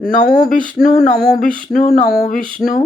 নম বিষ্ণু নম বিষ্ণু নম বিষ্ণু।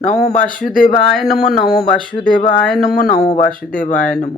নম বাসুদেবায় নম নম বাসুদেবায় নম নম বাসুদেবায় নম।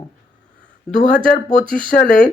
দু হাজার পঁচিশ সালের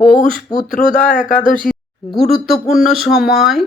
পৌষ পুত্রদা একাদশী গুরুত্বপূর্ণ সময়,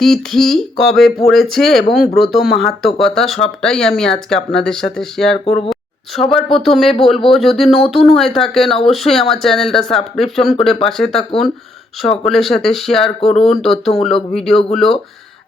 তিথি কবে পড়েছে এবং ব্রত মাহাত্ম কথা সবটাই আমি আজকে আপনাদের সাথে শেয়ার করব। সবার প্রথমে বলব, যদি নতুন হয়ে থাকেন, অবশ্যই আমার চ্যানেলটা সাবস্ক্রিপশন করে পাশে থাকুন। সকলের সাথে শেয়ার করুন তথ্যমূলক ভিডিওগুলো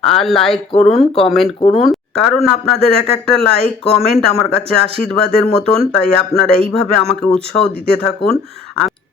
আর লাইক করুন কমেন্ট করুন। কারণ আপনাদের এক একটা লাইক কমেন্ট আমার কাছে আশীর্বাদের মতন, তাই আপনারা এইভাবে আমাকে উৎসাহ দিতে থাকুন।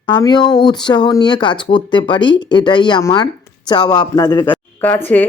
আমিও উৎসাহ নিয়ে কাজ করতে পারি, এটাই আমার চাওয়া আপনাদের কাছে।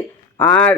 আর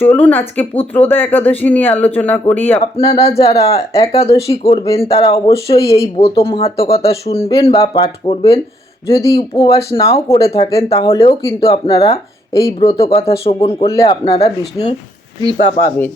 চলুন আজকে পুত্রদা একাদশী নিয়ে আলোচনা করি। আপনারা যারা একাদশী করবেন, তারা অবশ্যই এই ব্রত মাহাত্ম কথা শুনবেন বা পাঠ করবেন। যদি উপবাস নাও করে থাকেন, তাহলেও কিন্তু আপনারা এই ব্রত কথা শ্রবণ করলে আপনারা বিষ্ণুর কৃপা পাবেন।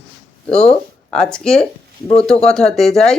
তো আজকে ব্রত কথাতে যাই।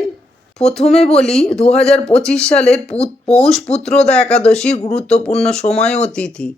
প্রথমে বলি দু হাজার পঁচিশ সালের পৌষ পুত্রদা একাদশী গুরুত্বপূর্ণ সময় ও তিথি।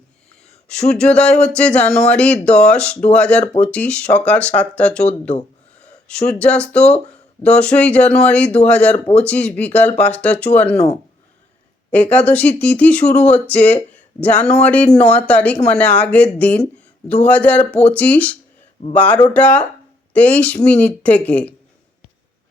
সূর্যোদয় হচ্ছে জানুয়ারি দশ দু হাজার পঁচিশ, সকাল সাতটা চোদ্দ। সূর্যাস্ত দশই জানুয়ারি দু হাজার পঁচিশ, বিকাল পাঁচটা চুয়ান্ন। একাদশী তিথি শুরু হচ্ছে জানুয়ারির ন তারিখ মানে আগের দিন দু হাজার পঁচিশ বারোটা তেইশ মিনিট থেকে।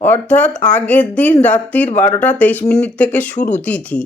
অর্থাৎ আগের দিন রাত্রির বারোটা তেইশ মিনিট থেকে শুরু তিথি।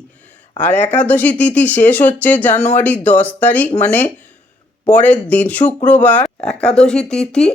আর একাদশী তিথি শেষ হচ্ছে জানুয়ারি দশ তারিখ মানে পরের দিন, শুক্রবার। একাদশী তিথি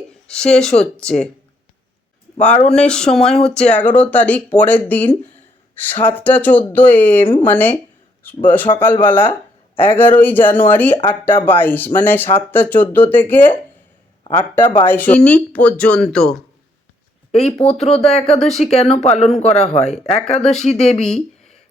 শেষ হচ্ছে। পারণের সময় হচ্ছে এগারো তারিখ, পরের দিন সাতটা চোদ্দ এম মানে সকালবেলা এগারোই জানুয়ারি আটটা বাইশ মানে সাতটা চোদ্দ থেকে আটটা বাইশ মিনিট পর্যন্ত। এই পত্রদা একাদশী কেন পালন করা হয়? একাদশী দেবী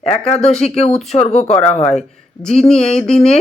একাদশীকে উৎসর্গ করা হয়, যিনি এই দিনে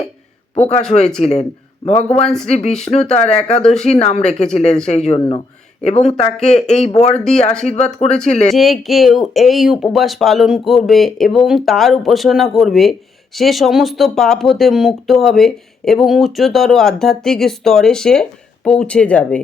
প্রকাশ হয়েছিলেন। ভগবান শ্রী বিষ্ণু তার একাদশী নাম রেখেছিলেন সেই জন্য। এবং তাকে এই বর দিয়ে আশীর্বাদ করেছিলেন যে কেউ এই উপবাস পালন করবে এবং তার উপাসনা করবে, সে সমস্ত পাপ হতে মুক্ত হবে এবং উচ্চতর আধ্যাত্মিক স্তরে সে পৌঁছে যাবে।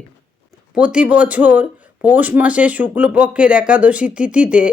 প্রতি বছর পৌষ মাসের শুক্লপক্ষের একাদশী তিথিতে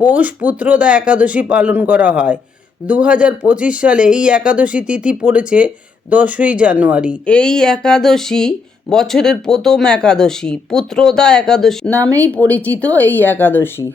পৌষ পুত্রদা একাদশী পালন করা হয়। দু হাজার পঁচিশ সালে এই একাদশী তিথি পড়েছে দশই জানুয়ারি। এই একাদশী বছরের প্রথম একাদশী, পুত্রদা একাদশী নামেই পরিচিত এই একাদশী।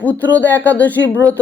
পুত্রদা একাদশী ব্রত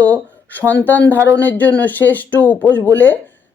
সন্তান ধারণের জন্য শ্রেষ্ঠ উপোস বলে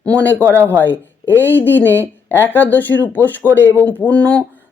মনে করা হয়। এই দিনে একাদশীর উপোস করে এবং পূর্ণ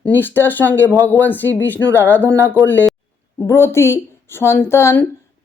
নিষ্ঠার সঙ্গে ভগবান শ্রী বিষ্ণুর আরাধনা করলে ব্রতী সন্তান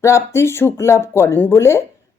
প্রাপ্তির সুখ লাভ করেন বলে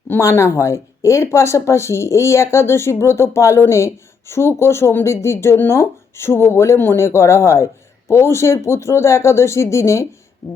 মানা হয়। এর পাশাপাশি এই একাদশী ব্রত পালনে সুখ ও সমৃদ্ধির জন্য শুভ বলে মনে করা হয়। পৌষের পুত্রদা একাদশীর দিনে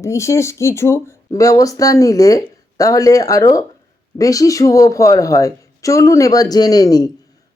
বিশেষ কিছু ব্যবস্থা নিলে তাহলে আরও বেশি শুভ ফল হয়। চলুন এবার জেনে নিই।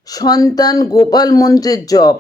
সন্তান গোপাল মন্ত্রের জপ।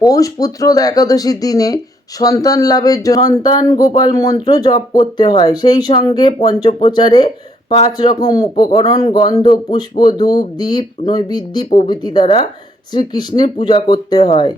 পৌষ পুত্রদা একাদশীর দিনে সন্তান লাভের সন্তান গোপাল মন্ত্র জপ করতে হয়। সেই সঙ্গে পঞ্চপ্রচারে পাঁচ রকম উপকরণ, গন্ধ, পুষ্প, ধূপ দ্বীপ নৈবেদ্য প্রভৃতি দ্বারা শ্রীকৃষ্ণের পূজা করতে হয়।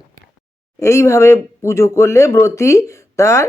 এইভাবে পুজো করলে ব্রতী তার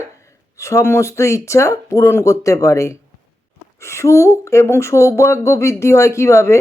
সমস্ত ইচ্ছা পূরণ করতে পারে। সুখ এবং সৌভাগ্য বৃদ্ধি হয় কীভাবে?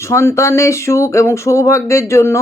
সন্তানের সুখ এবং সৌভাগ্যের জন্য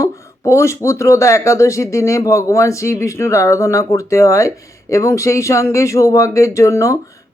পৌষ পুত্রদা একাদশীর দিনে ভগবান শ্রী বিষ্ণুর আরাধনা করতে হয় এবং সেই সঙ্গে সৌভাগ্যের জন্য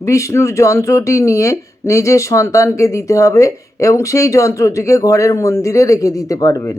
বিষ্ণুর যন্ত্রটি নিয়ে নিজের সন্তানকে দিতে হবে এবং সেই যন্ত্রটিকে ঘরের মন্দিরে রেখে দিতে পারবেন।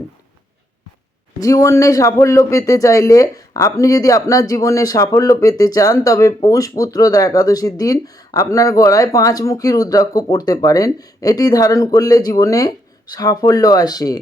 জীবনে সাফল্য পেতে চাইলে আপনি যদি আপনার জীবনে সাফল্য পেতে চান, তবে পৌষ পুত্রদা একাদশীর দিন আপনার গলায় পাঁচমুখী রুদ্রাক্ষ পড়তে পারেন। এটি ধারণ করলে জীবনে সাফল্য আসে।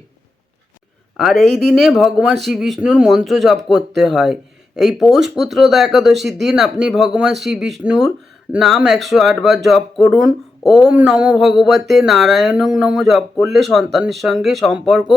আর এই দিনে ভগবান শ্রী বিষ্ণুর মন্ত্র জপ করতে হয়। এই পৌষ পুত্রদা একাদশীর দিন আপনি ভগবান শ্রী বিষ্ণুর নাম একশো আটবার জপ করুন। ওম নম ভগবতে নারায়ণং নম জপ করলে সন্তানের সঙ্গে সম্পর্ক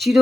চির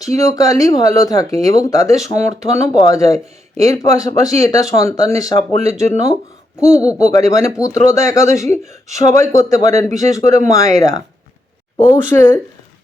চিরকালই ভালো থাকে এবং তাদের সমর্থনও পাওয়া যায়। এর পাশাপাশি এটা সন্তানের সাফল্যের জন্য খুব উপকারী। মানে পুত্রদা একাদশী সবাই করতে পারেন, বিশেষ করে মায়েরা। পৌষের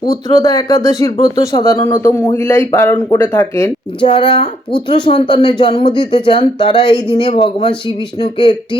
পুত্রদা একাদশীর ব্রত সাধারণত মহিলাই পালন করে থাকেন। যারা পুত্র সন্তানের জন্ম দিতে চান, তারা এই দিনে ভগবান শ্রী বিষ্ণুকে একটি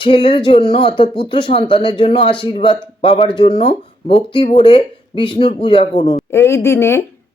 ছেলের জন্য অর্থাৎ পুত্র সন্তানের জন্য আশীর্বাদ পাওয়ার জন্য ভক্তি ভরে বিষ্ণুর পূজা করুন। এই দিনে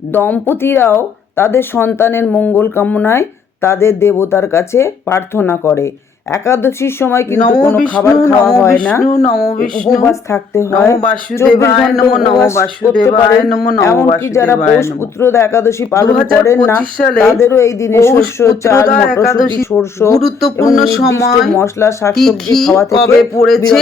দম্পতিরাও তাদের সন্তানের মঙ্গল কামনায় তাদের দেবতার কাছে প্রার্থনা করে। একাদশীর সময় কিন্তু কোনো খাবার খাওয়া হয় না নমো বিষ্ণু, উপবাস থাকতে হয় নমো বাসুদেবায়, 24 ঘণ্টা নমো নমো বাসুদেবায়। নমো নমো এমনকি যারা পৌষ। পুত্রদা একাদশী পালন করেন না তাদেরও এই দিনে শস্য চাল একাদশী সরষ গুরুত্বপূর্ণ সময়, মশলা শাকসবজি খাওয়া থেকে কবে পড়েছে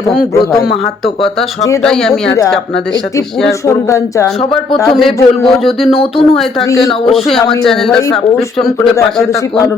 এবং ব্রত হয়। মাহাত্মকতা সবটাই আমি আজকে আপনাদের সাথে শেয়ার করব সন্তান চান, সবার প্রথমে বলব যদি নতুন হয়ে থাকেন অবশ্যই আমার চ্যানেলটা সাবস্ক্রিপশন করে পাশে থাকুন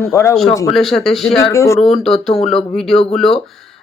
সকলের সাথে শেয়ার করুন করুন তথ্যমূলক ভিডিওগুলো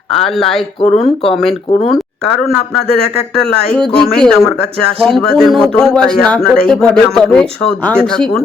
আর লাইক করুন কমেন্ট করুন। কারণ আপনাদের এক একটা লাইক কমেন্ট আমার কাছে আশীর্বাদের উপবাস তাই আপনারা এইভাবে আমাকে উৎসাহ দিতে থাকুন।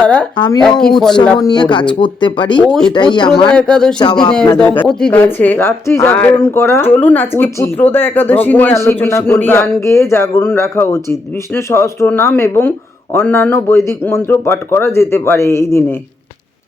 তারা আমিও উৎসাহ নিয়ে কাজ করতে পারি এটাই আমার একাদশীর চাওয়া দিনে আপনাদের দম্পতিদের কাছে রাত্রি জাগরণ করা চলুন আজকে। পুত্রদা একাদশী নিয়ে আলোচনা করি গান গেয়ে জাগরণ রাখা উচিত। বিষ্ণু সহস্র নাম এবং অন্যান্য বৈদিক মন্ত্র পাঠ করা যেতে পারে এই দিনে।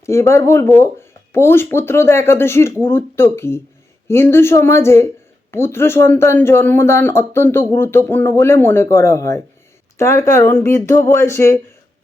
এবার বলব পৌষ পুত্রদা একাদশীর গুরুত্ব কি? হিন্দু সমাজে পুত্র সন্তান জন্মদান অত্যন্ত গুরুত্বপূর্ণ বলে মনে করা হয়। তার কারণ, বৃদ্ধ বয়সে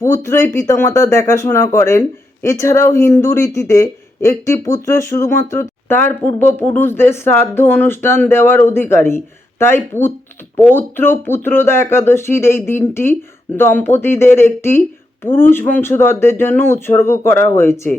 পুত্রই পিতামাতা দেখাশোনা করেন। এছাড়াও হিন্দু রীতিতে একটি পুত্র শুধুমাত্র তার পূর্বপুরুষদের শ্রাদ্ধ অনুষ্ঠান দেওয়ার অধিকারী। তাই পুত্র পৌত্র পুত্রদা একাদশীর এই দিনটি দম্পতিদের একটি পুরুষ বংশধরদের জন্য উৎসর্গ করা হয়েছে।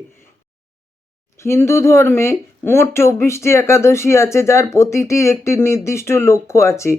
হিন্দু ধর্মে মোট চব্বিশটি একাদশী আছে, যার প্রতিটির একটি নির্দিষ্ট লক্ষ্য আছে।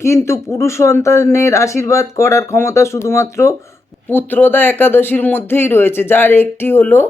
কিন্তু পুরুষ সন্তানের আশীর্বাদ করার ক্ষমতা শুধুমাত্র পুত্রদা একাদশীর মধ্যেই রয়েছে, যার একটি হলো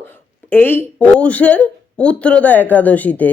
এই পৌষের পুত্রদা একাদশীতে।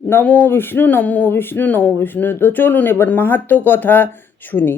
নম বিষ্ণু নম বিষ্ণু নম বিষ্ণু। তো চলুন এবার মাহাত্ম কথা শুনি।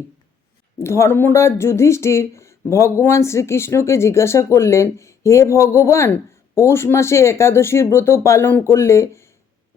ধর্মরাজ যুধিষ্ঠির ভগবান শ্রীকৃষ্ণকে জিজ্ঞাসা করলেন, হে ভগবান পৌষ মাসে একাদশীর ব্রত পালন করলে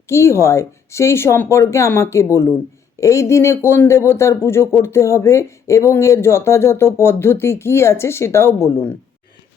কি হয়, সেই সম্পর্কে আমাকে বলুন। এই দিনে কোন দেবতার পুজো করতে হবে এবং এর যথাযথ পদ্ধতি কি আছে সেটাও বলুন।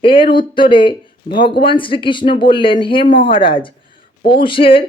এর উত্তরে ভগবান শ্রীকৃষ্ণ বললেন, হে মহারাজ, পৌষের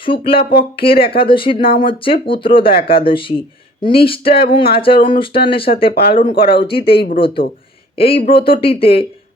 শুক্লা পক্ষের একাদশীর নাম হচ্ছে পুত্রদা একাদশী। নিষ্ঠা এবং আচার অনুষ্ঠানের সাথে পালন করা উচিত এই ব্রত। এই ব্রতটিতে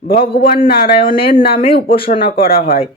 ভগবান নারায়ণের নামে উপাসনা করা হয়।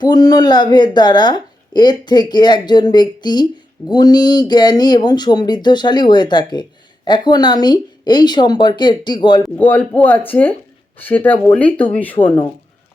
পুণ্য লাভের দ্বারা এর থেকে একজন ব্যক্তি গুণী, জ্ঞানী এবং সমৃদ্ধশালী হয়ে থাকে। এখন আমি এই সম্পর্কে একটি গল্প গল্প আছে, সেটা বলি, তুমি শোনো।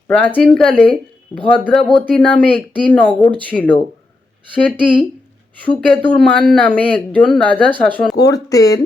প্রাচীনকালে ভদ্রাবতী নামে একটি নগর ছিল। সেটি সুকেতুর মান নামে একজন রাজা শাসন করতেন।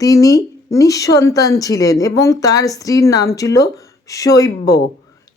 তিনি নিঃসন্তান ছিলেন এবং তার স্ত্রীর নাম ছিল শৈব্য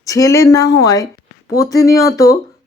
ছেলে না হওয়ায় প্রতিনিয়ত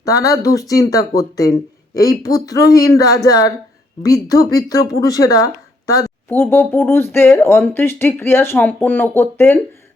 তারা দুশ্চিন্তা করতেন। এই পুত্রহীন রাজার বৃদ্ধ পিতৃপুরুষেরা তাদের পূর্বপুরুষদের অন্ত্যেষ্টিক্রিয়া সম্পূর্ণ করতেন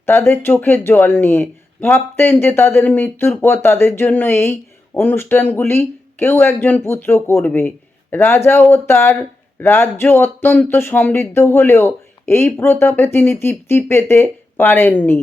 তাদের চোখের জল নিয়ে। ভাবতেন যে তাদের মৃত্যুর পর তাদের জন্য এই অনুষ্ঠানগুলি কেউ একজন পুত্র করবে। রাজা ও তার রাজ্য অত্যন্ত সমৃদ্ধ হলেও এই প্রতাপে তিনি তৃপ্তি পেতে পারেননি।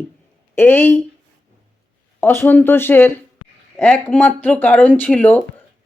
এই অসন্তোষের একমাত্র কারণ ছিল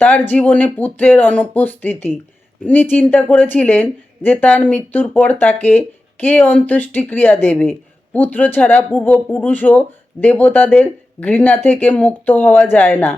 তার জীবনে পুত্রের অনুপস্থিতি। তিনি চিন্তা করেছিলেন যে তার মৃত্যুর পর তাকে কে অন্ত্যেষ্টিক্রিয়া দেবে? পুত্র ছাড়া পূর্বপুরুষ ও দেবতাদের ঘৃণা থেকে মুক্ত হওয়া যায় না।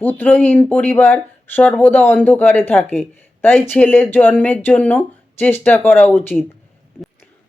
পুত্রহীন পরিবার সর্বদা অন্ধকারে থাকে, তাই ছেলের জন্মের জন্য চেষ্টা করা উচিত।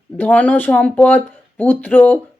ধন সম্পদ পুত্র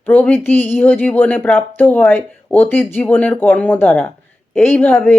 প্রভৃতি ইহজীবনে প্রাপ্ত হয় অতীত জীবনের কর্ম দ্বারা এইভাবে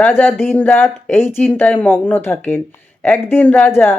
রাজা দিনরাত এই চিন্তায় মগ্ন থাকেন। একদিন রাজা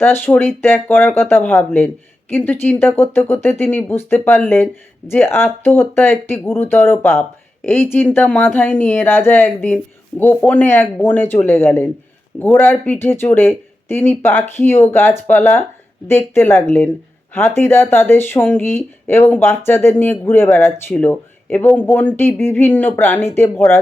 তার শরীর ত্যাগ করার কথা ভাবলেন, কিন্তু চিন্তা করতে করতে তিনি বুঝতে পারলেন যে আত্মহত্যা একটি গুরুতর পাপ। এই চিন্তা মাথায় নিয়ে রাজা একদিন গোপনে এক বনে চলে গেলেন। ঘোড়ার পিঠে চড়ে তিনি পাখি ও গাছপালা দেখতে লাগলেন। হাতিরা তাদের সঙ্গী এবং বাচ্চাদের নিয়ে ঘুরে বেড়াচ্ছিল এবং বনটি বিভিন্ন প্রাণীতে ভরা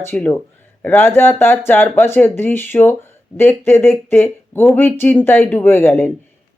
ছিল। রাজা তার চারপাশের দৃশ্য দেখতে দেখতে গভীর চিন্তায় ডুবে গেলেন।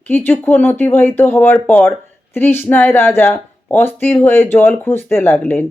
কিছুক্ষণ অতিবাহিত হওয়ার পর তৃষ্ণায় রাজা অস্থির হয়ে জল খুঁজতে লাগলেন।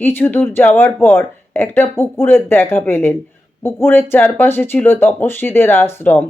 কিছু দূর যাওয়ার পর একটা পুকুরের দেখা পেলেন। পুকুরের চারপাশে ছিল তপস্বীদের আশ্রম।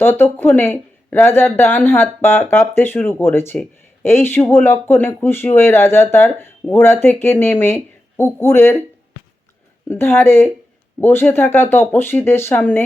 ততক্ষণে রাজার ডান হাত পা কাঁপতে শুরু করেছে এই শুভ লক্ষণে খুশি হয়ে রাজা তার ঘোড়া থেকে নেমে পুকুরের ধারে বসে থাকা তপস্বীদের সামনে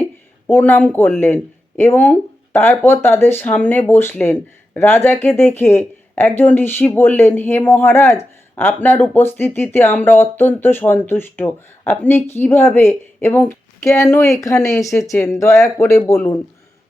প্রণাম করলেন এবং তারপর তাদের সামনে বসলেন। রাজাকে দেখে একজন ঋষি বললেন, হে মহারাজ, আপনার উপস্থিতিতে আমরা অত্যন্ত সন্তুষ্ট। আপনি কীভাবে এবং কেন এখানে এসেছেন? দয়া করে বলুন।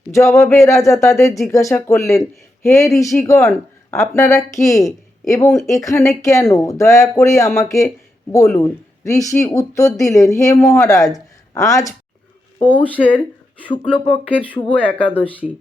জবাবে রাজা তাদের জিজ্ঞাসা করলেন, হে ঋষিগণ আপনারা কে এবং এখানে কেন? দয়া করে আমাকে বলুন। ঋষি উত্তর দিলেন, হে মহারাজ, আজ পৌষের শুক্লপক্ষের শুভ একাদশী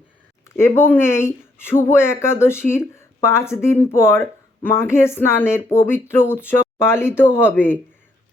এবং এই শুভ একাদশীর পাঁচ দিন পর মাঘে স্নানের পবিত্র উৎসব পালিত হবে।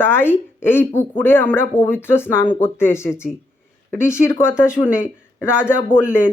তাই এই পুকুরে আমরা পবিত্র স্নান করতে এসেছি। ঋষির কথা শুনে রাজা বললেন,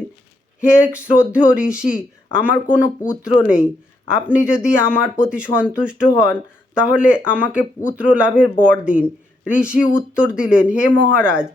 হে শ্রদ্ধেয় ঋষি আমার কোনো পুত্র নেই। আপনি যদি আমার প্রতি সন্তুষ্ট হন, তাহলে আমাকে পুত্র লাভের বর দিন। ঋষি উত্তর দিলেন, হে মহারাজ,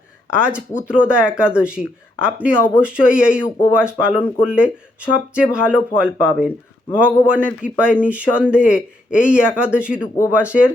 আজ পুত্রদা একাদশী। আপনি অবশ্যই এই উপবাস পালন করলে সবচেয়ে ভালো ফল পাবেন। ভগবানের কৃপায় নিঃসন্দেহে এই একাদশীর উপবাসের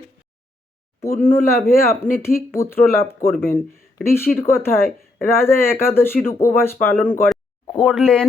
পুণ্য লাভে আপনি ঠিক পুত্র লাভ করবেন। ঋষির কথায় রাজা একাদশীর উপবাস পালন করে, করলেন।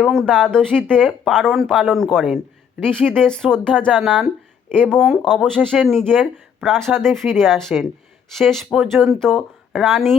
এবং দ্বাদশীতে পারণ পালন করেন। ঋষিদের শ্রদ্ধা জানান এবং অবশেষে নিজের প্রাসাদে ফিরে আসেন। শেষ পর্যন্ত রানী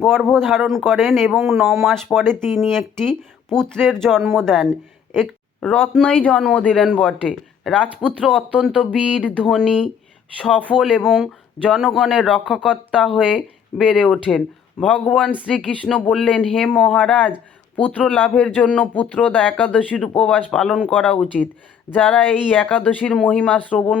গর্ভধারণ করেন এবং ন মাস পরে তিনি একটি পুত্রের জন্ম দেন। এক রত্নই জন্ম দিলেন বটে। রাজপুত্র অত্যন্ত বীর, ধনী, সফল এবং জনগণের রক্ষাকর্তা হয়ে বেড়ে ওঠেন। ভগবান শ্রীকৃষ্ণ বললেন, হে মহারাজ পুত্র লাভের জন্য পুত্রদা একাদশীর উপবাস পালন করা উচিত। যারা এই একাদশীর মহিমা শ্রবণ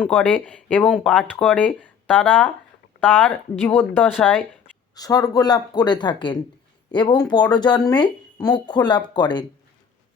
করে এবং পাঠ করে, তারা তার জীবদ্দশায় স্বর্গ লাভ করে থাকেন এবং পরজন্মে মোক্ষ লাভ করেন।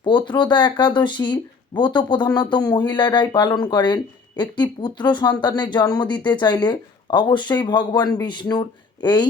পৌত্রদা একাদশী ব্রত প্রধানত মহিলারাই পালন করেন। একটি পুত্র সন্তানের জন্ম দিতে চাইলে অবশ্যই ভগবান বিষ্ণুর এই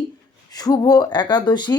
শুভ একাদশী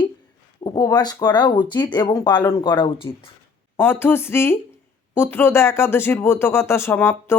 উপবাস করা উচিত এবং পালন করা উচিত। অথশ্রী পুত্রদা একাদশীর ব্রতকথা সমাপ্ত।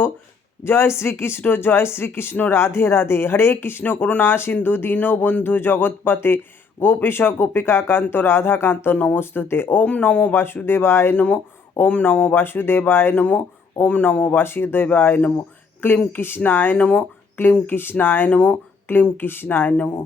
জয় শ্রীকৃষ্ণ জয় শ্রীকৃষ্ণ, রাধে রাধে। হরে কৃষ্ণ, করুণা সিন্ধু দীনবন্ধু জগৎপতে গোপীশ, গোপিকাকান্ত, রাধাকান্ত, নমস্তুতে। ওম নমো বাসুদেবায় নমো। ওম নমো বাসুদেবায় নমো। ওম নমো বাসুদেবায় নমো। ক্লিম কৃষ্ণায় নমো। ক্লিম কৃষ্ণায় নমো। ক্লিম কৃষ্ণায় নমো।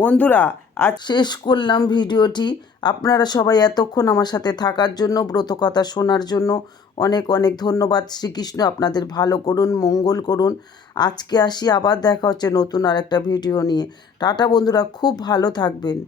বন্ধুরা, আজ শেষ করলাম ভিডিওটি। আপনারা সবাই এতক্ষণ আমার সাথে থাকার জন্য ব্রতকথা শোনার জন্য অনেক অনেক ধন্যবাদ। শ্রীকৃষ্ণ আপনাদের ভালো করুন, মঙ্গল করুন। আজকে আসি, আবার দেখা হচ্ছে নতুন আর একটা ভিডিও নিয়ে। টাটা বন্ধুরা, খুব ভালো থাকবেন।